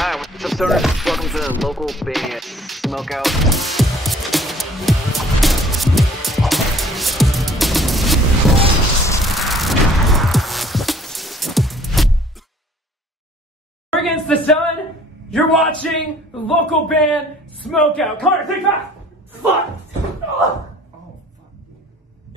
Hi, what's up, stoners? Welcome to the local band Smokeout. Against the sun. You're watching the local band Smokeout. Connor, take five. Oh, fuck.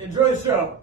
Enjoy the show.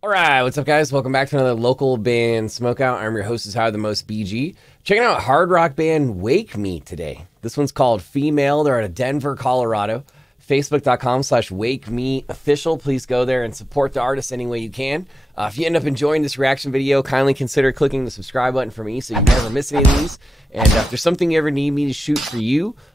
All right, what's up, guys? Welcome back to another local band Smokeout. I'm your host, is Higher the Most BG. Checking out hard rock band Wake Me today. This one's called Female. They're out of Denver, Colorado. Facebook.com slash Wake Me Official. Please go there and support the artist any way you can. Uh, if you end up enjoying this reaction video, kindly consider clicking the subscribe button for me so you never miss any of these. And if there's something you ever need me to shoot for you,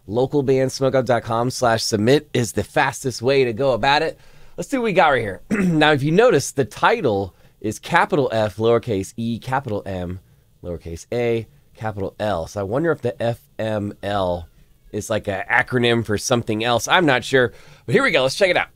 localbandsmokeout.com slash submit is the fastest way to go about it. Let's see what we got right here. now, if you notice, the title is capital F, lowercase e, capital M, lowercase a, capital L. So I wonder if the FML is like an acronym for something else. I'm not sure. But here we go. Let's check it out.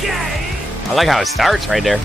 Point. like how it starts right there.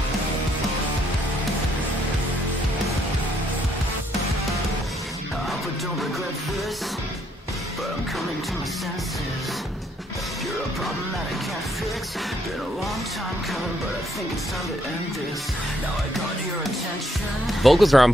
Vocals are on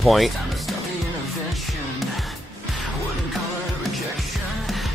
rejection.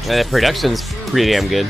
And the production's pretty damn good.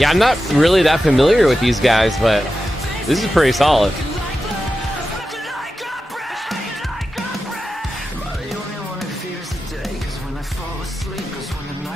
Yeah, I'm not really that familiar with these guys, but this is pretty solid.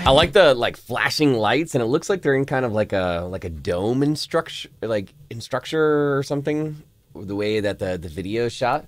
I like the like flashing lights, and it looks like they're in kind of like a like a dome in structure, like in structure or something. The way that the the video is shot,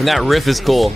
and that riff is cool.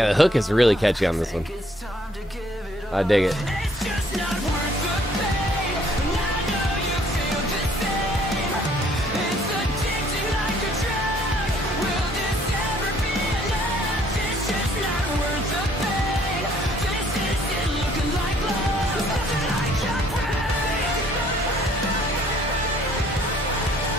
Yeah, the hook is really catchy on this one. I dig it.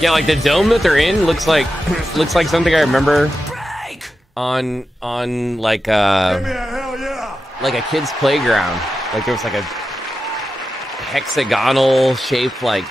Yeah, like the dome that they're in looks like looks like something I remember on on like uh like a kid's playground. Like there was like a hexagonal shaped like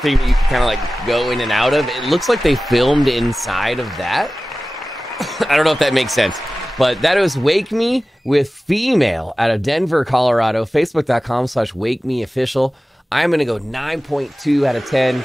thing that you kind of like go in and out of. It looks like they filmed inside of that. I don't know if that makes sense. But that was Wake Me with Female out of Denver, Colorado. Facebook.com slash Wake Me Official. I'm going to go 9.2 out of 10.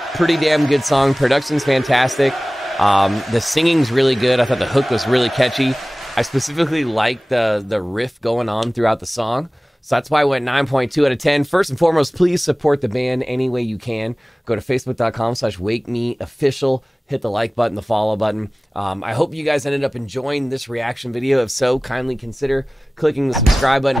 Pretty damn good song. Production's fantastic. Um, the singing's really good. I thought the hook was really catchy. I specifically like the, the riff going on throughout the song. So that's why I went 9.2 out of 10. First and foremost, please support the band any way you can. Go to facebook.com slash wake me official. Hit the like button, the follow button. Um, I hope you guys ended up enjoying this reaction video. If so, kindly consider clicking the subscribe button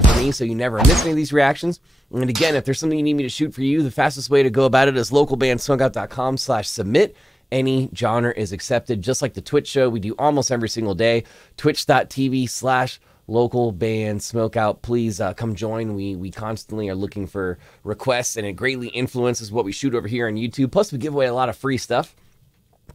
for me so you never miss any of these reactions. And again, if there's something you need me to shoot for you, the fastest way to go about it is localbandsmokeout.com slash submit Any genre is accepted, just like the Twitch show we do almost every single day. Twitch.tv slash local band smokeout. Please uh, come join. We we constantly are looking for requests, and it greatly influences what we shoot over here on YouTube. Plus, we give away a lot of free stuff.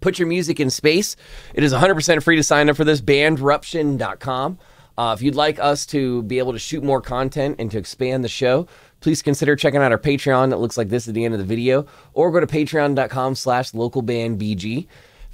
Put your music in space. It is 100% free to sign up for this. Bandruption.com. Uh, if you'd like us to be able to shoot more content and to expand the show, please consider checking out our Patreon that looks like this at the end of the video, or go to patreon.com slash localbandbg.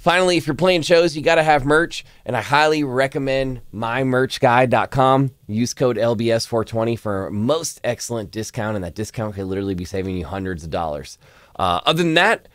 Finally, if you're playing shows, you got to have merch, and I highly recommend mymerchguy.com. Use code LBS420 for most excellent discount, and that discount could literally be saving you hundreds of dollars. Uh, other than that,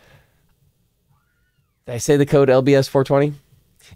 did I say the code LBS420?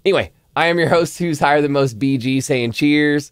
Anyway, I am your host who's higher than most BG saying cheers,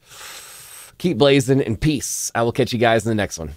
keep blazing, and peace. I will catch you guys in the next one.